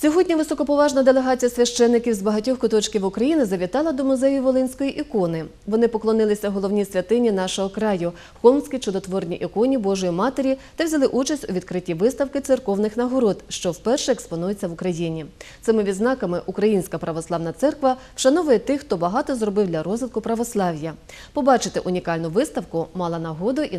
Сьогодні високоповажна делегація священників з багатьох куточків України завітала до музею Волинської ікони. Вони поклонилися головній святині нашого краю Холмській чудотворній іконі Божої Матері та взяли участь у відкритті виставки церковних нагород, що вперше експонується в Україні. Цими відзнаками Українська православна церква вшановує тих, хто багато зробив для розвитку православ'я. Побачити унікальну виставку мала нагоду і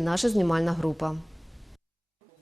наша знімальна група.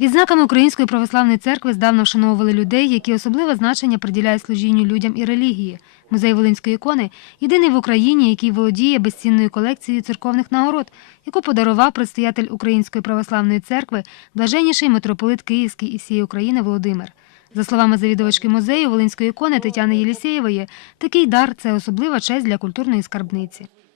Відзнаками Української православної церкви здавна вшановували людей, які особливе значення приділяють служінню людям і релігії. Музей Волинської ікони єдиний в Україні, який володіє безцінною колекцією церковних нагород, яку подарував предстоятель Української православної церкви, блаженніший митрополит Київський і всієї України Володимир. За словами завідувачки музею Волинської ікони Тетяни Єлісєєвої, такий дар це особлива честь для культурної скарбниці.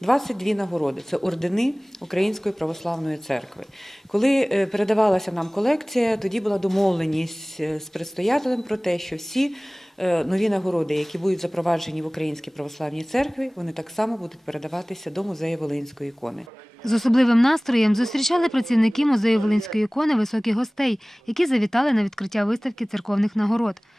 22 нагороди це ордени Української православної церкви. Коли е, передавалася нам колекція, тоді була домовленість е, з предстоятелем про те, що всі нові нагороди, які будуть запроваджені в Українській православній церкві, вони так само будуть передаватися до музею Волинської ікони. З особливим настроєм зустрічали працівники музею Волинської ікони високих гостей, які завітали на відкриття виставки церковних нагород.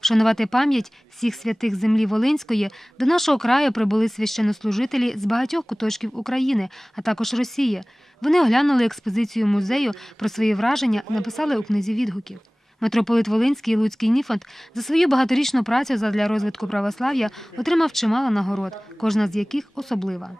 Вшанувати пам'ять всіх святих землі Волинської до нашого краю прибули священнослужителі з багатьох куточків України, а також Росії. Вони оглянули експозицію музею, про свої враження написали у книзі відгуків. Митрополит Волинський і Луцький Ніфонт за свою багаторічну працю задля розвитку православ'я отримав чимало нагород, кожна з яких особлива.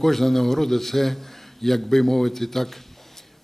Кожна нагорода це, як би мовити, так,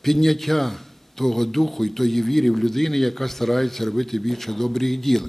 підняття того духу і тої віри в людини, яка старається робити більше добрих діл.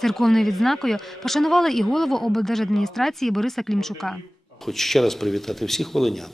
Церковною відзнакою пошанували і голову облдержадміністрації Бориса Клімчука. Хочу ще раз привітати всіх волинян,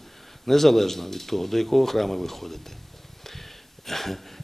незалежно від того, до якого храму ви ходите,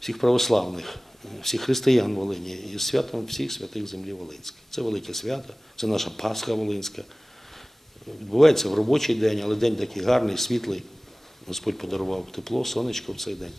всіх православних, всіх християн Волині і святом всіх святих землі Волинської. Це велике свято, це наша Пасха Волинська. Відбувається в робочий день, але день такий гарний, світлий. Господь подарував тепло, сонечко в цей день.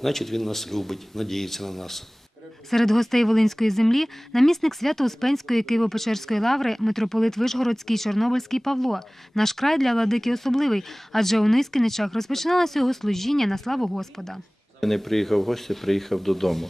Значить, Він нас любить, надіється на нас. Серед гостей Волинської землі намісник Свято-Успенської Києво-Печерської лаври митрополит Вишгородський Чорнобильський Павло. Наш край для владики особливий, адже у Низкиничах розпочиналося його служіння на славу Господа. Не приїхав в гості, приїхав додому.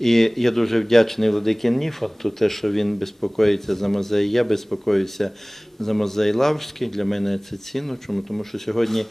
І я дуже вдячний Владикі Ніфанту, те, що він безпокоїться за музей. Я безпокоюся за музей Лаврський. Для мене це цінно. Чому? Тому що сьогодні,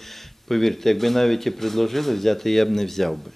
повірте, якби навіть і предложили взяти, я б не взяв би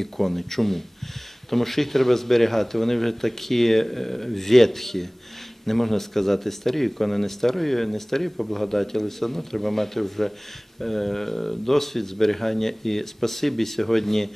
ікони. Чому? Тому що їх треба зберігати. Вони вже такі е, ветхі. Не можна сказати старі, ікони не старі, не старі по благодаті, але все одно треба мати вже е, досвід зберігання. І спасибі сьогодні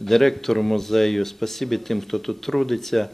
директору музею, спасибі тим, хто тут трудиться.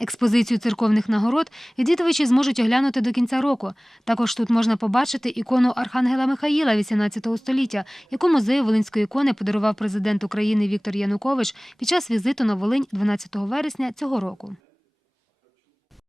Експозицію церковних нагород відвідувачі зможуть оглянути до кінця року. Також тут можна побачити ікону Архангела Михаїла XVIII століття, яку музею Волинської ікони подарував президент України Віктор Янукович під час візиту на Волинь 12 вересня цього року.